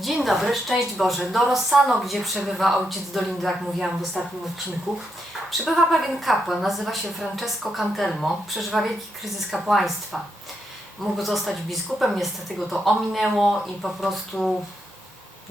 Dzień dobry, szczęść Boże. Do Rossano, gdzie przebywa ojciec Dolindo, jak mówiłam w ostatnim odcinku, przybywa pewien kapłan, nazywa się Francesco Cantelmo, przeżywa wielki kryzys kapłaństwa. Mógł zostać biskupem, niestety go to ominęło i po prostu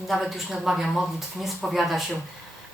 nawet już nie odmawia modlitw, nie spowiada się.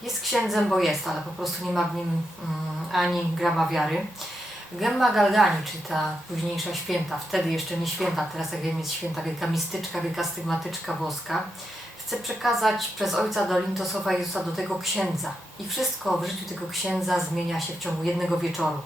Jest księdzem, bo jest, ale po prostu nie ma w nim mm, ani grama wiary. Gemma Galgani, czyli ta późniejsza święta, wtedy jeszcze nie święta, teraz jak wiem jest święta wielka mistyczka, wielka stygmatyczka włoska, chce przekazać przez ojca Dolindo słowa Jezusa do tego księdza. I wszystko w życiu tego księdza zmienia się w ciągu jednego wieczoru.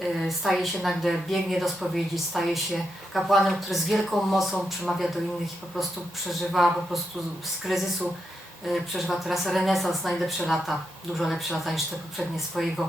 Yy, Staje się nagle, biegnie do spowiedzi, staje się kapłanem, który z wielką mocą przemawia do innych i po prostu przeżywa po prostu z kryzysu, yy, przeżywa teraz renesans, najlepsze lata, dużo lepsze lata niż te poprzednie swojego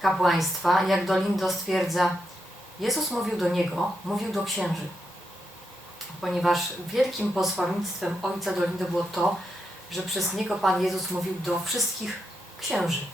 kapłaństwa. Jak Dolindo stwierdza, Jezus mówił do niego, mówił do księży. Ponieważ wielkim posłannictwem ojca Dolindo było to, że przez niego Pan Jezus mówił do wszystkich księży.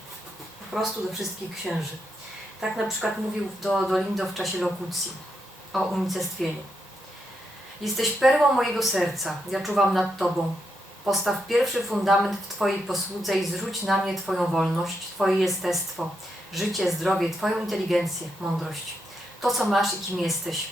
Po prostu do wszystkich księży. Tak na przykład mówił do Dolindo w czasie lokucji o unicestwieniu. Jesteś perłą mojego serca, ja czuwam nad Tobą. Postaw pierwszy fundament w Twojej posłudze i zrzuć na mnie Twoją wolność, Twoje jestestwo, życie, zdrowie, Twoją inteligencję, mądrość. To, co masz i kim jesteś.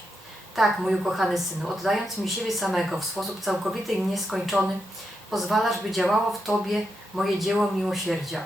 Tak, mój ukochany synu, oddając mi siebie samego w sposób całkowity i nieskończony, pozwalasz, by działało w Tobie moje dzieło miłosierdzia.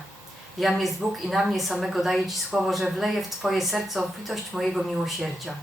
Jam jest Bóg i na mnie samego daje Ci słowo, że wleję w Twoje serce obfitość mojego miłosierdzia.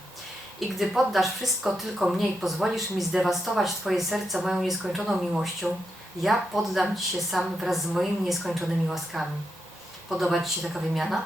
I gdy poddasz wszystko tylko mnie i pozwolisz mi zdewastować Twoje serce moją nieskończoną miłością, ja poddam Ci się sam wraz z moimi nieskończonymi łaskami. Podoba Ci się taka wymiana?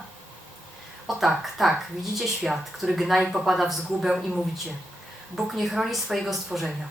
O tak, tak, widzicie świat, który gna i popada w zgubę i mówicie Bóg nie chroni swojego stworzenia.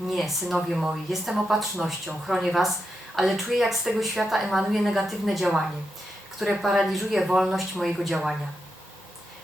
Nie, synowie moi, jestem opatrznością, chronię was, ale czuję jak z tego świata emanuje negatywne działanie, które paraliżuje wolność mojego działania.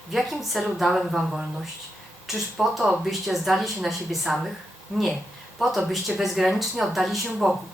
W jakim celu dałem wam wolność? Czyż po to, byście zdali się na siebie samych? Nie, po to, byście bezgranicznie oddali się Bogu.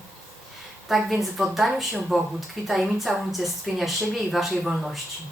Tak więc w oddaniu się Bogu tkwi tajemnica unicestwienia siebie i waszej wolności.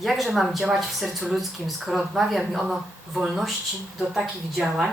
Jakże mam działać w sercu ludzkim, skoro odmawia mi ono wolności do takich działań?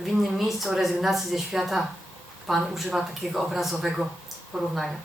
W innym miejscu o rezygnacji ze świata Pan używa takiego obrazowego porównania.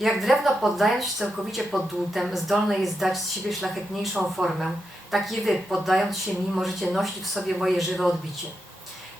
Jak drewno poddając się całkowicie pod dłutem, zdolne jest dać z siebie szlachetniejszą formę, tak i wy, poddając się mi, możecie nosić w sobie moje żywe odbicie.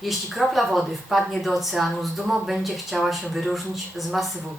Jeśli kropla wody wpadnie do oceanu, z dumą będzie chciała się wyróżnić z masy wód.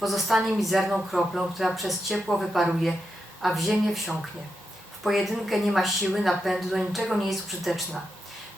Pozostanie mizerną kroplą, która przez ciepło wyparuje, a w ziemię wsiąknie. W pojedynkę nie ma siły, napędu, do niczego nie jest użyteczna.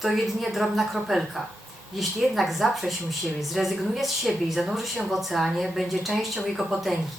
To jedynie drobna kropelka. Jeśli jednak zaprze się siebie, zrezygnuje z siebie i zanurzy się w oceanie, będzie częścią jego potęgi.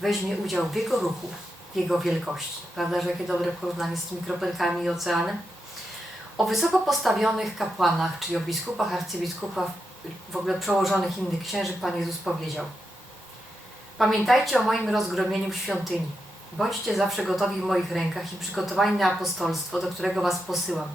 Weźmie udział w jego ruchu, w jego wielkości. Prawda, że jakie dobre porównanie z tymi kropelkami i oceanem? O wysoko postawionych kapłanach, czyli o biskupach, arcybiskupach, w ogóle przełożonych innych księży, Pan Jezus powiedział Pamiętajcie o moim rozgromieniu w świątyni. Bądźcie zawsze gotowi w moich rękach i przygotowani na apostolstwo, do którego was posyłam.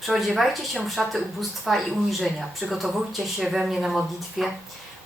Przeodziewajcie się w szaty ubóstwa i uniżenia. Przygotowujcie się we mnie na modlitwie,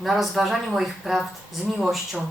na rozważanie moich prawd z miłością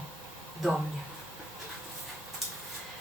do mnie.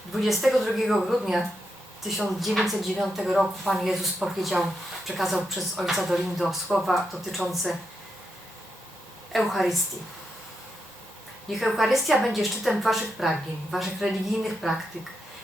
22 grudnia 1909 roku Pan Jezus powiedział, przekazał przez Ojca Dolindo słowa dotyczące Eucharystii. Niech Eucharystia będzie szczytem Waszych pragnień, Waszych religijnych praktyk.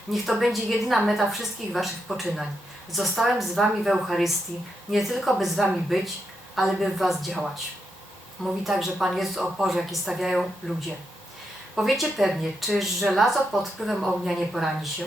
Niech to będzie jedyna meta wszystkich Waszych poczynań. Zostałem z Wami w Eucharystii, nie tylko by z Wami być, ale by w Was działać. Mówi także Pan Jezus o oporze, jaki stawiają ludzie. Powiecie pewnie, czy żelazo pod wpływem ognia nie porani się?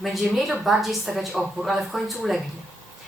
Będzie mniej lub bardziej stawiać opór, ale w końcu ulegnie.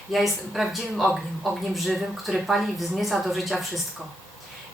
Ja jestem prawdziwym ogniem, ogniem żywym, który pali i wznieca do życia wszystko.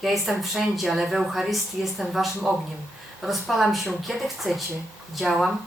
Ja jestem wszędzie, ale w Eucharystii jestem waszym ogniem. Rozpalam się kiedy chcecie, działam,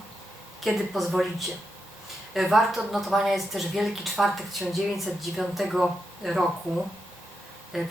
kiedy pozwolicie. E, Warto odnotowania jest też Wielki Czwartek 1909 roku, e,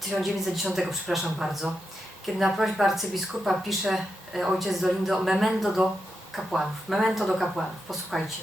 1910, przepraszam bardzo, kiedy na prośbę arcybiskupa pisze e, ojciec Dolindo memento do kapłanów. Memento do kapłanów. Posłuchajcie.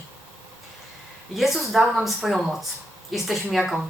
Jezus dał nam swoją moc. Jesteśmy jak On.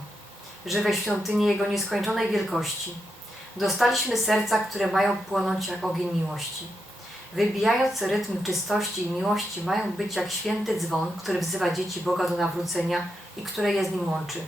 Żywe świątynie Jego nieskończonej wielkości. Dostaliśmy serca, które mają płonąć jak ogień miłości. Wybijając rytm czystości i miłości, mają być jak święty dzwon, który wzywa dzieci Boga do nawrócenia i które je z nim łączy.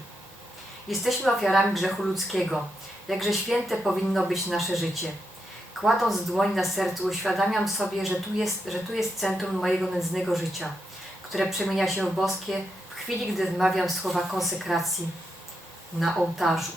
Jesteśmy ofiarami grzechu ludzkiego. Jakże święte powinno być nasze życie. Kładąc dłoń na sercu, uświadamiam sobie, że tu jest, że tu jest centrum mojego nędznego życia, które przemienia się w boskie w chwili, gdy wymawiam słowa konsekracji na ołtarzu.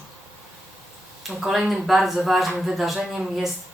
Kolejnym bardzo ważnym wydarzeniem jest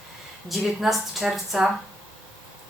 19 czerwca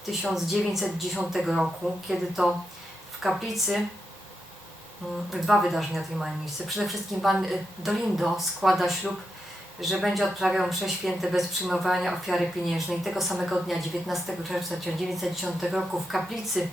1910 roku, kiedy to w kaplicy mm, dwa wydarzenia tutaj mają miejsce. Przede wszystkim pan y, Dolindo składa ślub, że będzie odprawiał msze święte bez przyjmowania ofiary pieniężnej. Tego samego dnia, 19 czerwca 1910 roku w kaplicy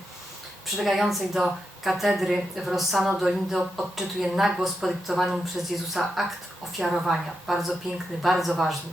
przylegającej do katedry w Rossano Dolindo odczytuje na głos podyktowany mu przez Jezusa akt ofiarowania. Bardzo piękny, bardzo ważny.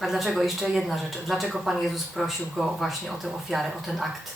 A dlaczego? Jeszcze jedna rzecz. Dlaczego Pan Jezus prosił Go właśnie o tę ofiarę, o ten akt?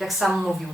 Jak sam mówił,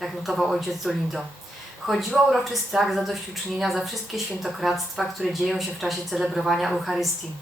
jak notował ojciec Dolindo. Chodziło o uroczysty akt zadośćuczynienia za wszystkie świętokradztwa, które dzieją się w czasie celebrowania Eucharystii.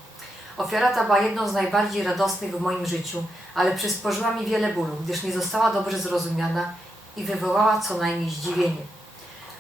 Ofiara ta była jedną z najbardziej radosnych w moim życiu, ale przysporzyła mi wiele bólu, gdyż nie została dobrze zrozumiana i wywołała co najmniej zdziwienie.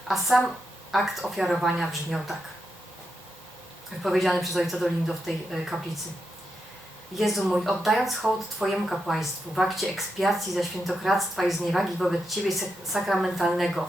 A sam akt ofiarowania brzmiał tak. Wypowiedziany przez ojca Dolindo w tej e, kaplicy. Jezu mój, oddając hołd Twojemu kapłaństwu w akcie ekspiacji za świętokradztwa i zniewagi wobec Ciebie sak- sakramentalnego,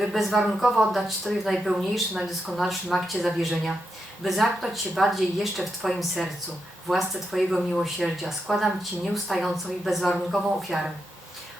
by bezwarunkowo oddać Tobie w najpełniejszym, najdoskonalszym akcie zawierzenia, by zamknąć się bardziej jeszcze w Twoim sercu, w łasce Twojego miłosierdzia, składam Ci nieustającą i bezwarunkową ofiarę.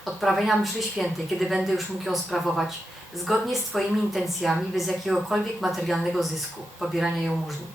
Odprawienia mszy świętej, kiedy będę już mógł ją sprawować, zgodnie z Twoimi intencjami, bez jakiegokolwiek materialnego zysku, pobierania jałmużny.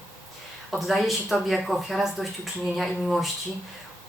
Oddaję się Tobie jako ofiara zadośćuczynienia i miłości.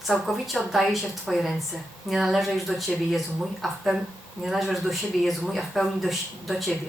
Całkowicie oddaję się w Twoje ręce. Nie należę już do Ciebie, Jezu mój, a w pełni nie należysz do siebie, Jezu mój, a w pełni do, do Ciebie.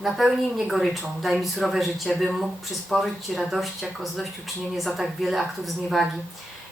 Napełnij mnie goryczą, daj mi surowe życie, bym mógł przysporzyć Ci radość jako zadośćuczynienie za tak wiele aktów zniewagi,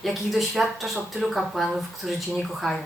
jakich doświadczasz od tylu kapłanów, którzy Cię nie kochają.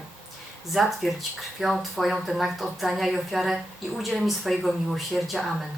Zatwierdź krwią Twoją ten akt oddania i ofiarę i udziel mi swojego miłosierdzia. Amen.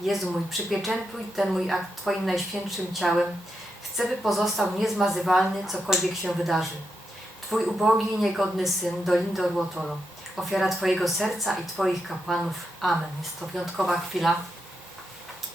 Jezu mój, przypieczętuj ten mój akt Twoim najświętszym ciałem. Chcę, by pozostał niezmazywalny, cokolwiek się wydarzy. Twój ubogi i niegodny syn, Dolindo Ruotolo. Ofiara Twojego serca i Twoich kapłanów. Amen. Jest to wyjątkowa chwila,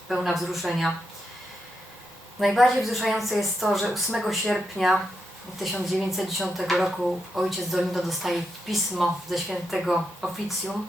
pełna wzruszenia. Najbardziej wzruszające jest to, że 8 sierpnia 1910 roku ojciec Dolindo dostaje pismo ze świętego oficjum,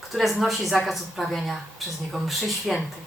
które znosi zakaz odprawiania przez niego mszy świętej.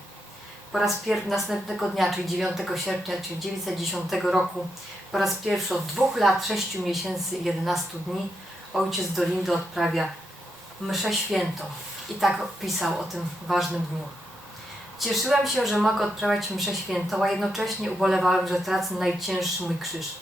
Po raz pierwszy następnego dnia, czyli 9 sierpnia 1910 roku, po raz pierwszy od dwóch lat, 6 miesięcy i 11 dni ojciec Dolindo odprawia mszę świętą. I tak pisał o tym ważnym dniu. Cieszyłem się, że mogę odprawiać mszę świętą, a jednocześnie ubolewałem, że tracę najcięższy mój krzyż.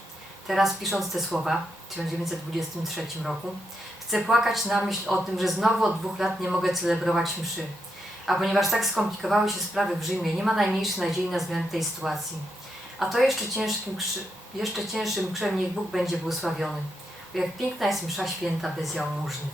Teraz pisząc te słowa, w 1923 roku, chcę płakać na myśl o tym, że znowu od dwóch lat nie mogę celebrować mszy. A ponieważ tak skomplikowały się sprawy w Rzymie, nie ma najmniejszej nadziei na zmianę tej sytuacji. A to jeszcze ciężkim, krzy... jeszcze cięższym krzem niech Bóg będzie błogosławiony. Jak piękna jest msza święta bez jałmużny.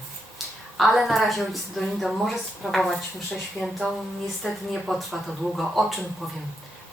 Ale na razie ojciec Dolindo może sprawować mszę świętą. Niestety nie potrwa to długo, o czym powiem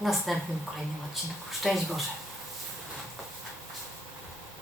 w następnym, kolejnym odcinku. Szczęść Boże!